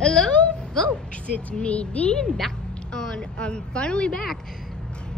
Hello, folks. It's me, Dean, back on. I'm finally back.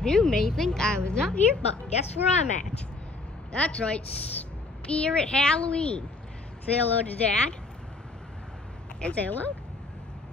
You may think I was not here, but guess where I'm at? That's right, Spirit Halloween. Say hello to Dad. And say hello.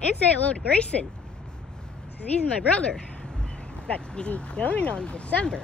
And say hello to Grayson. He's my brother. That's be going on December.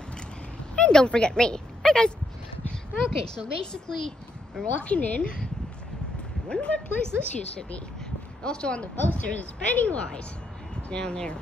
And don't forget me. Hi, guys. Okay, so basically, we're walking in. I wonder what place this used to be. Also on the posters is Pennywise. Down there.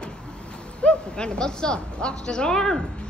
Woo, we found a buzzsaw. Lost his arm.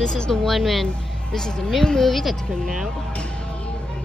This is the one when this is a new movie that's coming out.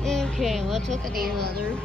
Okay, let's look at the others.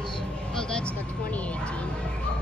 Oh, that's the 2018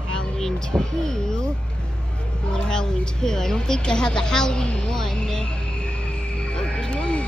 Halloween 2. Another Halloween 2. I don't think they have the Halloween 1. Oh, there's one.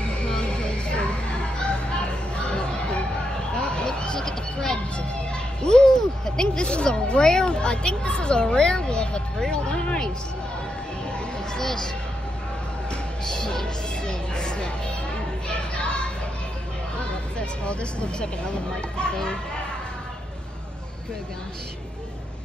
Oh, let's look at the Freds. Ooh, I think this is a rare. I think this is a rare wolf. It's real this? Looks like another thing Good gosh.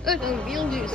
Oh, no, is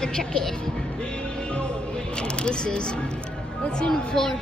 the Chucky. This is. Let's see him before.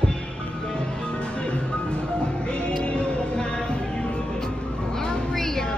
Mario.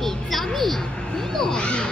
It's a me. Come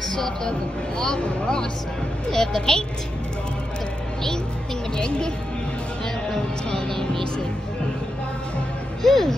have some office stuff. The paint. The paint. I don't know what it's called, obviously. Hmm. Whew.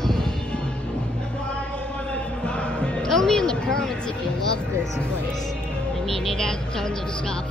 Tell me in the comments if you love this place. I mean, it has tons of stuff.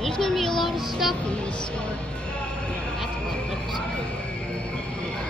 There's gonna be a lot of stuff in this store. Yeah, that's a lot of lipstick.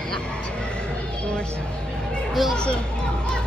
That. Of course. This is,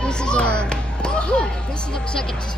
this is a. Ooh, this looks like it's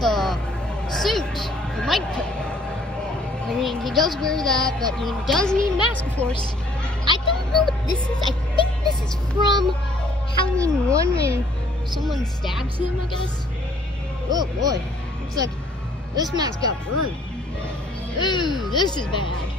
the suit for Mike put. I mean, he does wear that, but he does need a mask, of course. I don't know what this is. I think this is from Halloween 1 when someone stabs him, I guess. Oh boy. Looks like this mask got burned. Ooh, this is bad.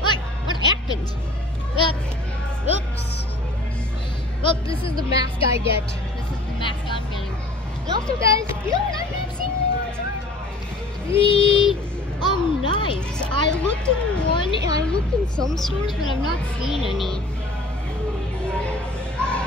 What? What happened? Oops. Well, this is the mask I get. This is the mask I'm getting. And also, guys, you know what I've been seeing? The um knives. I looked in one and I looked in some stores, but I'm not seeing any.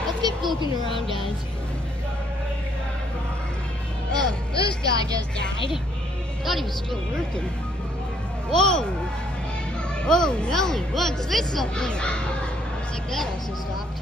Let's keep looking around, guys. Oh, this guy just died. Thought he was still working. Whoa! Oh, Nelly, what's this up there? Looks like that also stopped.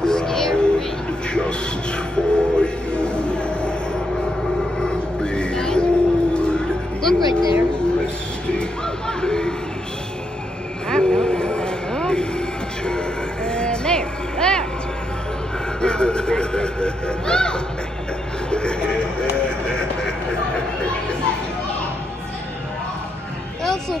Also,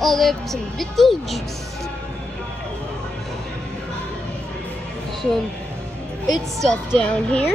oh, they have some Beetlejuice. Some it's stuff down here.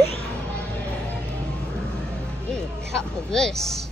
Ooh, cup of this.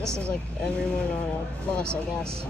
This is like everyone on a bus, I guess.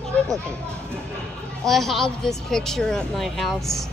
Sweet looking. I have this picture at my house.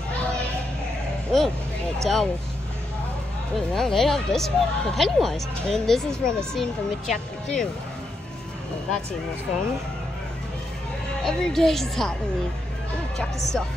Oh, a towel. Oh, now they have this one, the Pennywise. And this is from a scene from it chapter 2. Well, that scene was fun. Every day is Halloween. Ooh, check the stuff.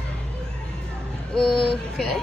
Okay.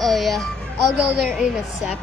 Oh yeah, I'll go there in a sec.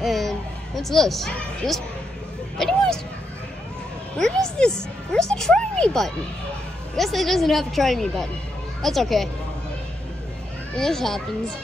And what's this? This, anyways, where is this? Where's the try me button? I guess it doesn't have a try me button. That's okay. This happens.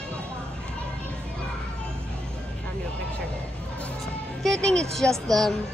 Good thing it's just them.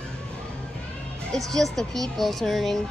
It's just the people turning.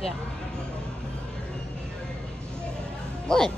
Yeah. What?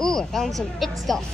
Ooh, I found some it stuff.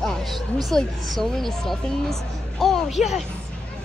Gosh, there's like so many stuff in this. Oh yes,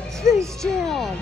Space Jam.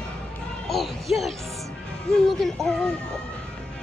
Oh yes, I've been looking all.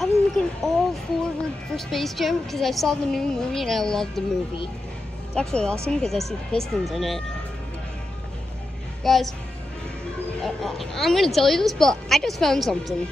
I've been looking all forward for Space Jam because I saw the new movie and I love the movie. It's actually awesome because I see the Pistons in it. Guys, uh, I'm gonna tell you this, but I just found something.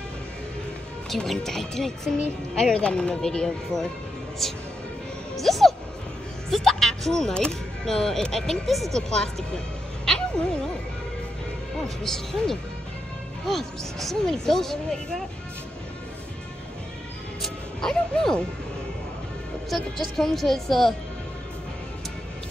Do you want to die tonight, Cindy? I heard that in a video before. Is this a, is this the actual knife? No, I, I think this is the plastic one. I don't really know. Oh, there's tons of. Oh, there's so many ghosts. What that you got? I don't know. Looks like it just comes with uh,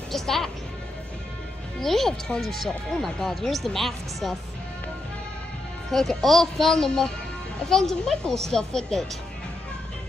just that. They have tons of stuff. Oh my god, here's the mask stuff. Okay, oh, found the. I found some Michael stuff with it.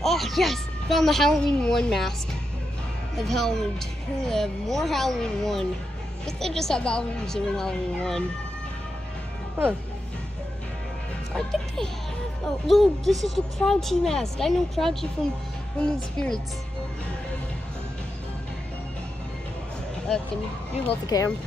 Oh yes, found the Halloween one mask. Of Halloween two, they have more Halloween one. I guess they just have Halloween two and Halloween one. Huh. I think they have. Oh, look, this is the Crouchy mask. I know Crouchy from the spirits. Uh, can you hold the cam?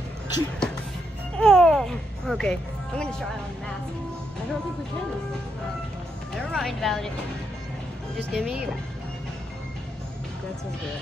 Oh, okay. I'm gonna try on the mask. I don't think we can. Never mind about it. Just give me. That sounds good.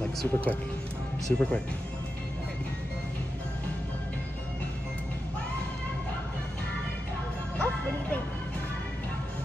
Like super quick. Super quick. Oh, what do you think?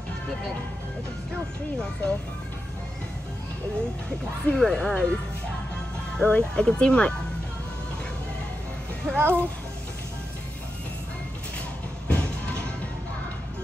It's good, man. I can still see myself. I can see my eyes. Really? I can see my. This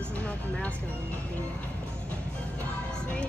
is not the mask I'm looking See?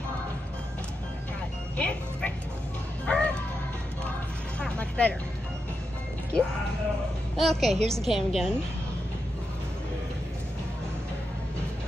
Not ah, much better. Thank you. Okay, here's the cam again.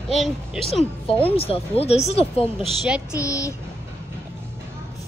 And there's some foam stuff. Oh, this is a foam machete.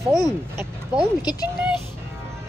Foam, a foam kitchen knife?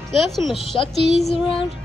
Do they have some machetes around?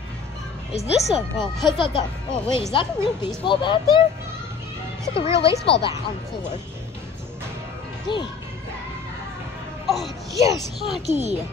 Is this a, oh, I thought that, oh wait, is that a real baseball bat there? It's like a real baseball bat on the floor. Dang. Oh, yes, hockey.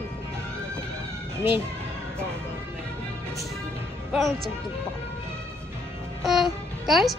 I mean, found something fun. Uh, guys,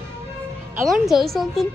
I want to tell you something.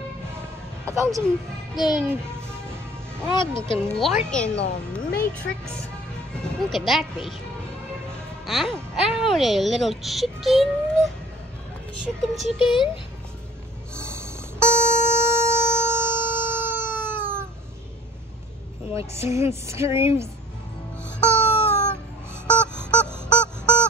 I found something odd looking white in the Matrix. Who could that be? Ah, howdy, little chicken. Chicken, chicken. Like someone screams.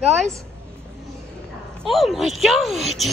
Guys? Oh my god!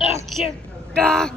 I can't. Ah,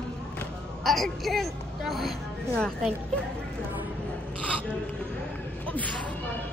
I can't. Ah, thank you.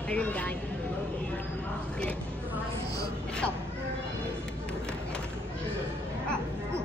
I didn't die. Did it? Ah, ooh.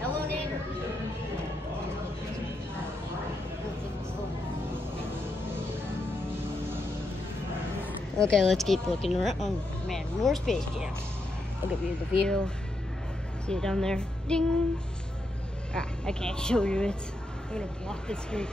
Hello, neighbor. Okay, let's keep looking around. Oh man, more Space Jam. I'll give you the view. See it down there? Ding! Ah, I can't show you it. I'm gonna block the screen.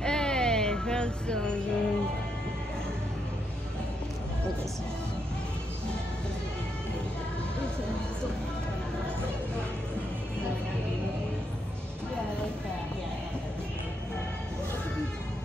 Hey, found some. What's this?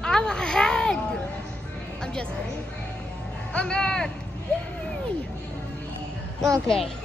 I'm ahead! I'm just. I'm back! Yay! Okay.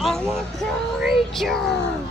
I'm a creature!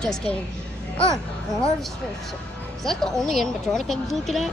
Just kidding. Ah, the hardest fish. Is that the only animatronic I'm looking at?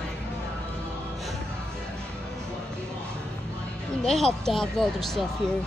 They have to have other stuff here.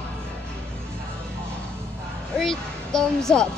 three thumbs up.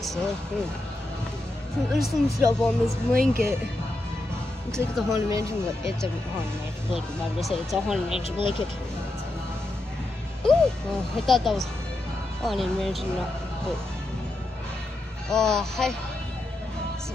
So, hmm. there's some stuff on this blanket. Looks like it's a haunted mansion, but it's a haunted mansion blanket. Why would I say it's a haunted mansion blanket? Ooh! Oh, I thought that was haunted mansion, not but. Oh, hi. So.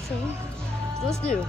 So let's do.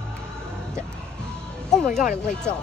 Oh my god, it lights up.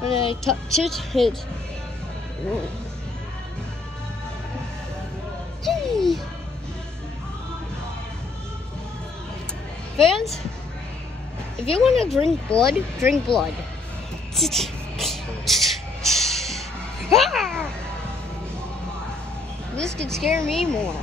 When I touch it, it. Gee. Fans, if you want to drink blood, drink blood. Ah! This could scare me more.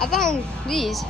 I found these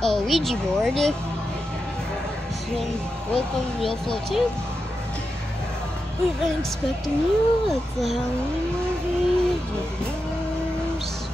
a Ouija board. Welcome, Real Flow 2. We've been expecting you at the Halloween movie. Mars.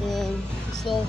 And so.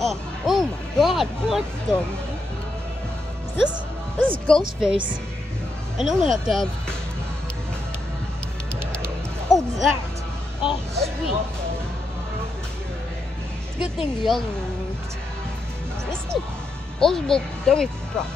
Oh, oh my god, what the? Is this? This is Ghostface. I know they have to have. That. Oh, sweet. It's a good thing the other one worked. This is multiple dummy prop.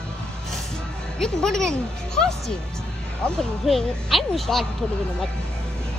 You can put them in costumes. I'm putting it in. I wish I could put it in a micro.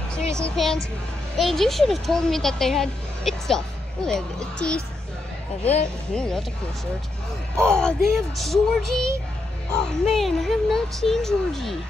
Seriously, fans? Fans, you should have told me that they had it stuff. Oh, they have the teeth. Have it. Ooh, that's a cool shirt. Oh, they have Georgie. Oh man, I have not seen Georgie.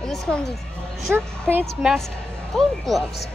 And this comes with shirt, pants, mask, coat, gloves.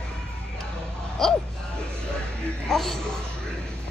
Oh. Oh.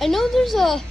I know there's a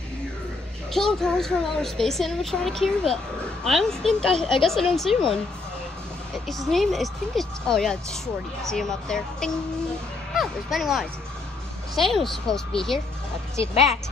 Killer Klowns from Outer Space animatronic here, but I don't think I. I guess I don't see one. His name is. I think it's. Oh yeah, it's Shorty. See him up there? Ding. Ah, there's Pennywise. Sam was supposed to be here. I can see the bat.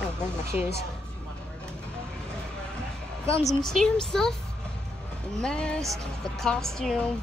Oh, there's my shoes. Found some stamp stuff. Mask, the costume,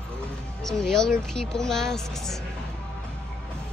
some of the other people masks.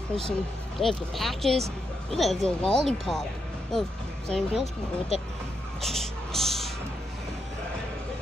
There's some. They have the patches. They have the lollipop. Oh, same Bill's with it.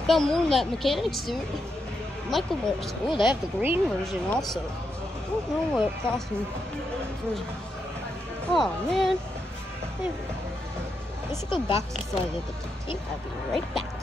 Found more of that mechanic suit. Michael wears. Oh, they have the green version also. I don't know what it cost me. Oh man. Let's go back to Friday the 13th. I'll be right back.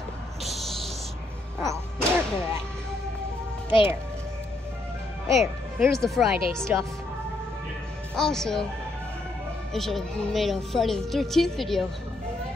Oh, they're at. There. There. There's the Friday stuff. Also, I should have made a Friday the 13th video.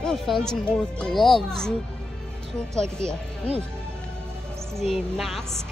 Oh, found some more gloves. Looks like the, mm, the mask.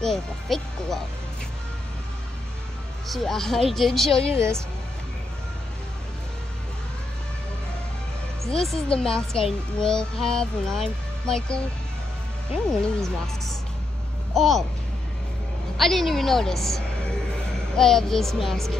They have a fake glove. See, I did show you this. So this is the mask I will have when I'm Michael. I don't one of these masks. Oh, I didn't even notice. I have this mask.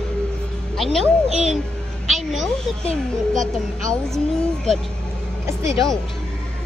I know in I know that they that the mouths move, but I guess they don't.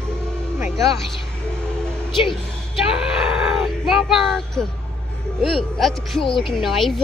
Oh my god. Jeez. Ah, my. Ooh, that's a cool looking knife.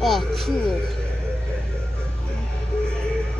Oh, cool.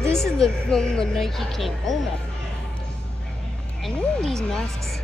This is the from the Nike came home at. I know these masks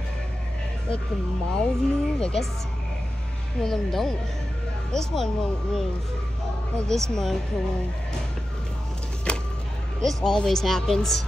like the mouth move. I guess some of them don't. This one won't move. Well, this mic won't. This always happens.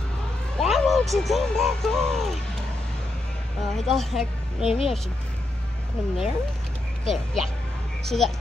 Why won't you come back on? Uh, I thought maybe I should put them there. There, yeah. So that.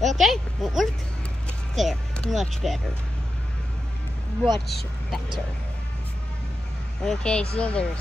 Okay, won't work. There, much better. Much better. Okay, so there's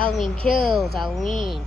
Halloween kills, Halloween.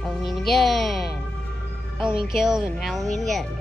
Halloween again. Halloween kills and Halloween again.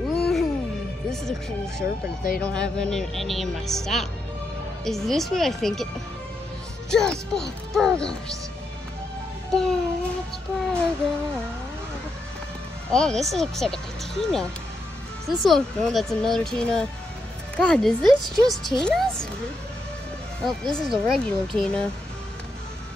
Ooh, this is a cool shirt, but they don't have any, any in my stock. Is this what I think it? Just Burgers. Bob's Burgers. Oh, this looks like a Tina. Is this one? No, that's another Tina. God, is this just Tina's? Mm-hmm. Oh, this is a regular Tina.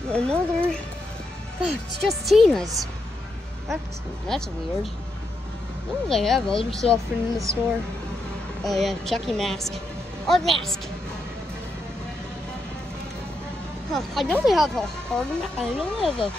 Another. God, it's just Tina's. That's that's weird. Oh, they have other stuff in the store. Oh yeah, Chucky mask, art mask. Huh, I know they have a hard mask. I know they have a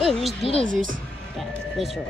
Oh, here's Beetlejuice. Yeah, Mr.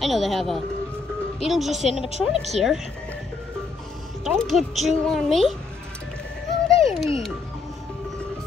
I know they have a Beetlejuice animatronic here. Don't put you on me. How dare you?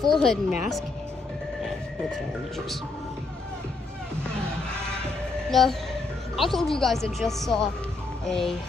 Full head mask. Looks. No, I told you guys I just saw a.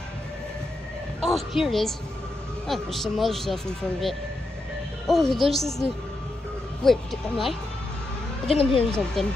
Oh, here it is. Oh, there's some other stuff in front of it. Oh, there's this. The... Wait, am I? I think I'm hearing something.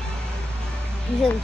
I'm hearing.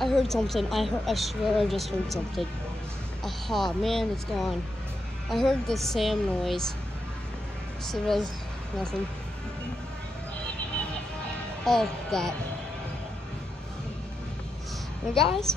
I heard something. I heard. I swear I just heard something. Aha, man, it's gone. I heard the Sam noise. So it was nothing. Oh, that. Now, guys,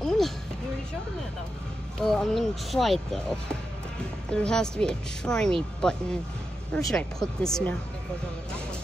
I'm gonna. You already showed them that though. Oh, I'm gonna try it though. There has to be a try me button. Where should I put this now? It goes on the top one.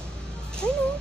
I know.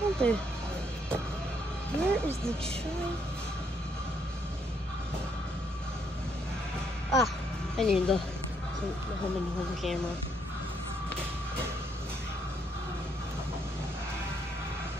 Where the? Where is the try? Ah, I need the home and home camera.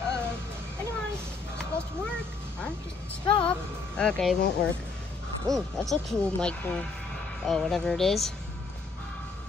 Uh, anyway, it's supposed to work. Huh? Just stop. Okay, it won't work. Oh, that's a cool micro. Oh, whatever it is.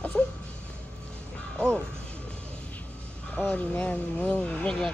That's it. Oh. Oh, man, really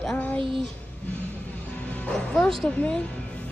die. The first of May.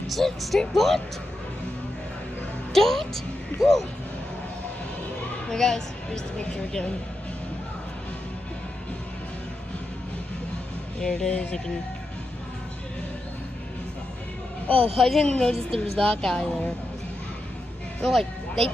Sixty what? That? Whoa. Now, guys, here's the picture again. Here it is. You can. Oh, I didn't notice there was that guy there. So like they,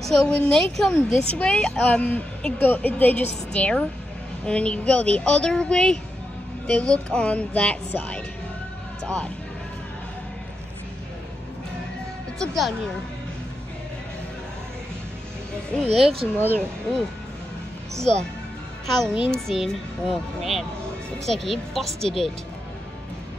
so when they come this way, um, it go it, they just stare, and when you go the other way, they look on that side. It's odd. Let's look down here. Ooh, they have some other. Ooh, this is a Halloween scene. Oh man, looks like he busted it.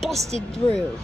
Busted through.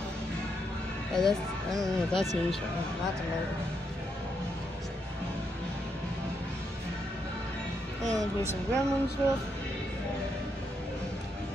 Yeah, that's, I don't know what that means. That's another. And here's some gremlin stuff.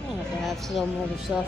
I have to have some other stuff.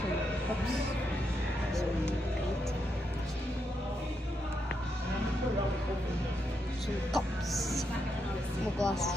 Some. Some cups. More glass.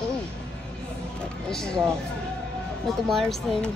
This is a Michael Myers thing.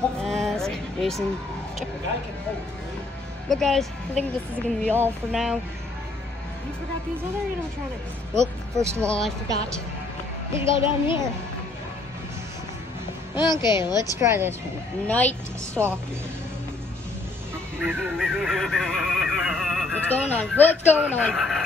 Mask. Jason. Check. But guys, I think this is gonna be all for now. You forgot these other animatronics. Well, first of all, I forgot. You can go down here. Okay, let's try this one. Night Stalker. What's going on? What's going on?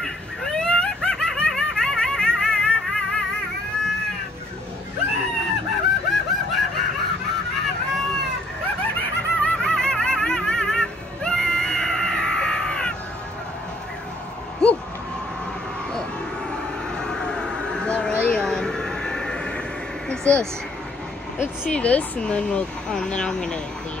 This, and then we'll. Um, then I'm gonna leave.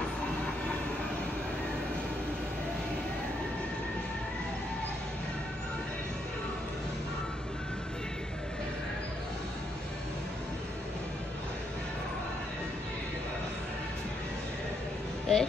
Okay.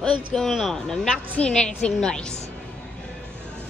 What's going on? I'm not seeing anything nice.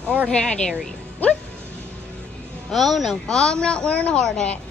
Hard hat area. What? Oh no, I'm not wearing a hard hat.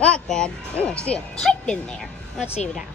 Not bad. Oh, I see a pipe in there. Let's see now.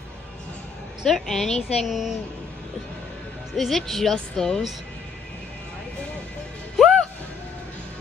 Is there anything? Is it just those?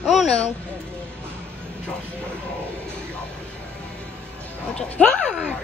Oh no. Ah!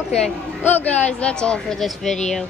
Okay. Well, guys, that's all for this video.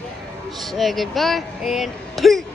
Say goodbye and peace.